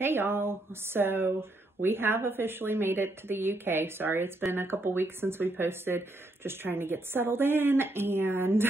Hey y'all, so we have officially made it to the UK. Sorry, it's been a couple weeks since we posted, just trying to get settled in and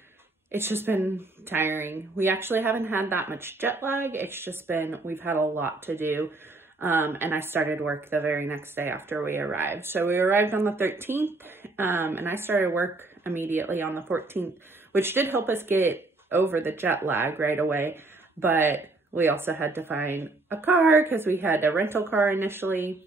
it's just been tiring. We actually haven't had that much jet lag. It's just been, we've had a lot to do. Um, and I started work the very next day after we arrived. So we arrived on the 13th um, and I started work immediately on the 14th, which did help us get over the jet lag right away. But we also had to find a car because we had a rental car initially.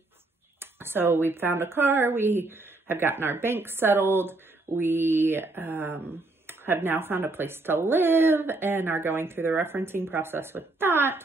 So we found a car. We have gotten our bank settled. We um, have now found a place to live and are going through the referencing process with that.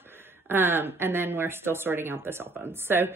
Um, and then we're still sorting out the cell phones. So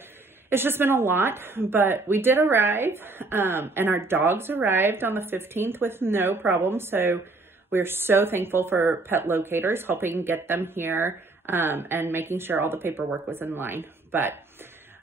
it's just been a lot, but we did arrive um, and our dogs arrived on the 15th with no problem. So we're so thankful for Pet Relocaters helping get them here um, and making sure all the paperwork was in line. But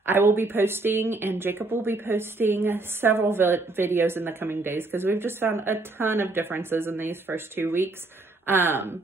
I will be posting and Jacob will be posting several vi videos in the coming days because we've just found a ton of differences in these first two weeks um,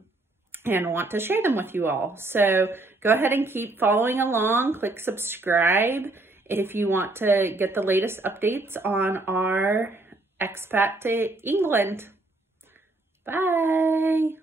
and want to share them with you all. So go ahead and keep following along. Click subscribe if you want to get the latest updates on our expat to England. Bye.